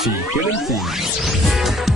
في كلمتين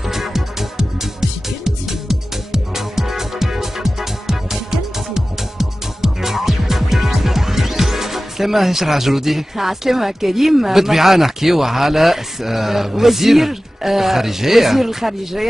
سلامة هشرح جرودي عسلامة كريم بالطبيعة نحكيو على س- آه، وزير الخارجية.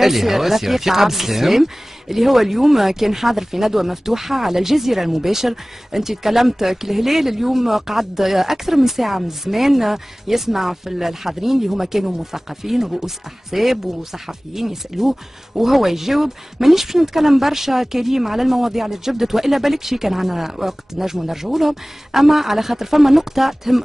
وزير سي رفيق عبد السلام. اللي هو اليوم كان حاضر في ندوة مفتوحة على الجزيرة المباشر. أنت تكلمت كالهلال اليوم قعد أكثر من ساعة من زمان يسمع في الحاضرين اللي هما كانوا مثقفين رؤوس أحزاب وصحفيين يسألوه وهو يجاوب. مانيش باش نتكلم برشا كريم على المواضيع اللي تجبدت وإلا بالك شي كان عنا وقت نجموا نرجعوا لهم. أما على خاطر فما نقطة تهم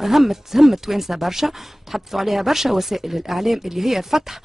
همت تهم التوانسة برشا تحدثوا عليها برشا وسائل الإعلام اللي هي فتح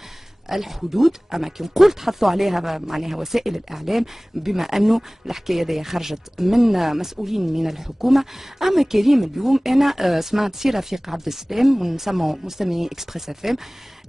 الحدود أما كي نقول تحثوا عليها معناها وسائل الإعلام بما أنه الحكاية دي خرجت من مسؤولين من الحكومة أما كريم اليوم أنا آه، سمعت سي رفيق عبد السلام ونسمعوا مستمعي إكسبريس إف إم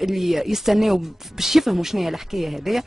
اللي يستناو باش يفهموا شنو هي الحكاية هذيا.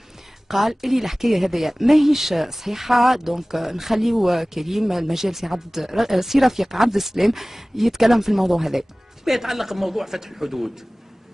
قال اللي الحكاية هذيا ماهيش صحيحة donc نخليو كريم المجال سي عبد آه، سي رفيق عبد السلام يتكلم في الموضوع هذا. ما يتعلق بموضوع فتح الحدود.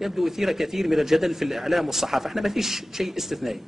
يبدو يثير كثير من الجدل في الإعلام والصحافة. إحنا ما فيش شيء استثنائي.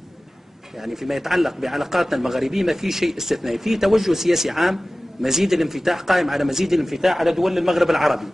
يعني فيما يتعلق بعلاقاتنا المغاربية ما في شيء استثنائي. في توجه سياسي عام مزيد الانفتاح قائم على مزيد الانفتاح على دول المغرب العربي.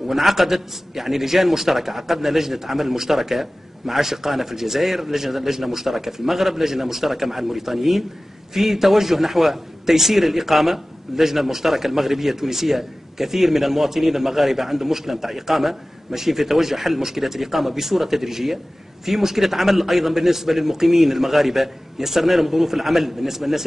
وانعقدت يعني لجان مشتركة. عقدنا لجنة عمل مشتركة مع أشقائنا في الجزائر لجنة, لجنة مشتركة في المغرب لجنة مشتركة مع الموريتانيين. في توجه نحو تيسير الإقامة اللجنة المشتركة المغربية التونسية كثير من المواطنين المغاربة عندهم مشكلة متاع إقامة. ماشيين في توجه حل مشكلة الإقامة بصورة تدريجية في مشكلة عمل أيضا بالنسبة للمقيمين المغاربة. يسرنا لهم ظروف العمل بالنسبة للناس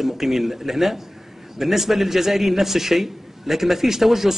المقيمين لهنا. بالنسبة للجزائريين نفس الشيء لكن ما فيش توجه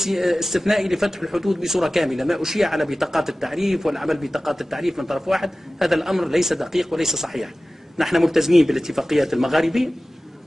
استثنائي لفتح الحدود بصورة كاملة. ما أشيع على بطاقات التعريف والعمل بطاقات التعريف من طرف واحد. هذا الأمر ليس دقيق وليس صحيح. نحن ملتزمين بالاتفاقيات المغاربية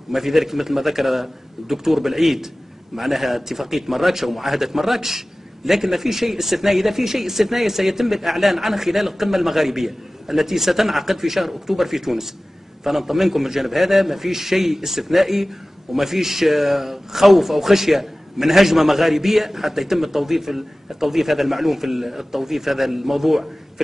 وما في ذلك مثل ما ذكر الدكتور بالعيد معناها اتفاقية مراكش أو معاهدة مراكش. لكن ما في شيء استثنائي. إذا في شيء استثنائي سيتم الإعلان عنه خلال القمة المغاربية التي ستنعقد في شهر أكتوبر في تونس. فأنا نطمنكم من الجانب هذا ما فيش شيء استثنائي وما فيش آه، خوف أو خشية من هجمة مغاربية حتى يتم التوظيف التوظيف هذا المعلوم في التوظيف هذا الموضوع في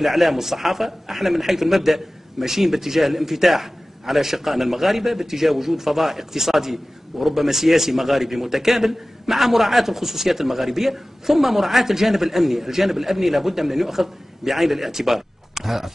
الإعلام والصحافة. إحنا من حيث المبدأ ماشيين باتجاه الانفتاح على أشقائنا المغاربة باتجاه وجود فضاء اقتصادي وربما سياسي مغاربي متكامل. مع مراعاة الخصوصيات المغاربية ثم مراعاة الجانب الأمني. الجانب الأمني لابد من أن يؤخذ بعين الاعتبار.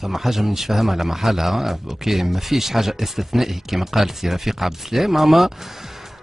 فما حاجة مانيش فاهمها على محلها OK ما فيش حاجة استثنائي كما قال سي رفيق عبد السلام. اما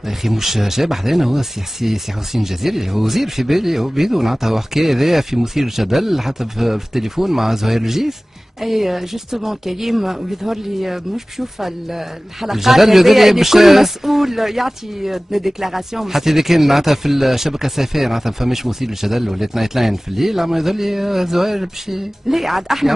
يا أخي مش جاب حدانا هو سي سي, سي حسين الجزيري هو وزير في بالي هو بيدو نعطيه. حكايه هذايا في مثير الجدل حتى في التليفون مع زهير الجيس. et justement كريم ويظهر لي مش بشوف ال- الحلقات الجدل هذيا يظهر اللي باش- كل مسؤول يعطي déclaration. حتى إذا كان معناتها في الشبكه الصيفيه معناتها فماش مثير الجدل ولات Night Line في الليل أما يظهر لي زهير باش لا عاد إحنا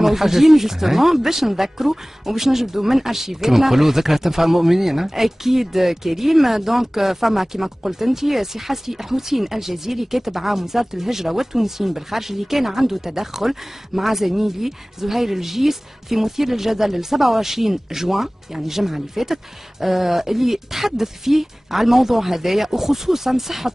موجودين justement باش نذكروا وباش نجبدوا من كما ارشيفاتنا نقولوا ذكرى تنفع المؤمنين؟ أكيد كريم. donc فما كما قلت أنت سي حسي حسين الجزيري كاتب عام وزارة الهجرة والتونسيين بالخارج اللي كان عنده تدخل مع زميلي زهير الجيس في مثير الجدل ال 27 جوان يعني الجمعة اللي فاتت آه اللي تحدث فيه على الموضوع هذايا وخصوصا صحة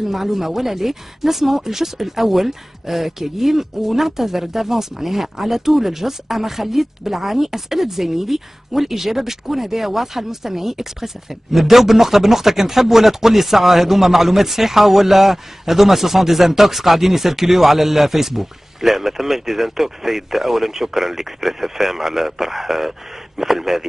المعلومة ولا لا. نسمعوا الجزء الأول آه كريم ونعتذر d'avance معناها على طول الجزء. أما خليت بالعاني أسئلة زميلي والإجابة باش تكون هذايا واضحة لمستمعي اكسبريس اف ام نبداو بالنقطة بالنقطة كنت تحب ولا تقول لي الساعة هذوما معلومات صحيحة ولا هذوما ce sont des intox قاعدين يسيركليو على الفيسبوك. لا ما ثماش des intox سيد. اولا شكرا لإكسبريس افام على طرح آه، مثل هذه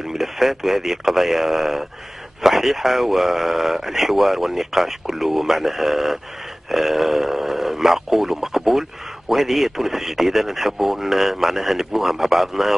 الملفات وهذه قضايا صحيحة والحوار والنقاش كله معناها آه، معقول ومقبول. وهذه هي تونس الجديدة اللي نحبوا معناها نبنوها مع بعضنا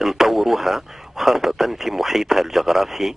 ونطوروها خاصة في محيطها الجغرافي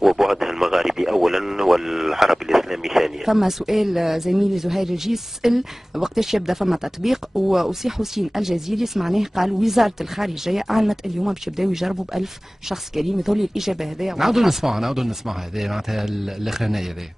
وبعدها المغاربي أولا والعربي الإسلامي ثانيا. فما سؤال زميلي زهير الجيس سأل وقتاش يبدا فما تطبيق وسي حسين الجزيري سمعناه قال وزارة الخارجية أعلنت اليوم باش يبداو يجربوا ب 1000 شخص كريم يظهر لي الإجابة هذيا نعاودوا. نسمعها نعاودوا نسمعها هذه معناتها ال- الاخرانيه هذه.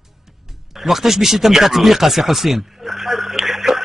وقتاش باش يتم يعني- تطبيقها سي حسين؟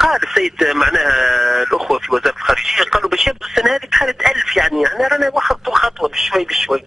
قال السيد معناها الأخوة في وزارة الخارجية قالوا باش يبدو السنة هذه بحالة ألف يعني. يعني رانا واخذ خطوة بشوي بشوي.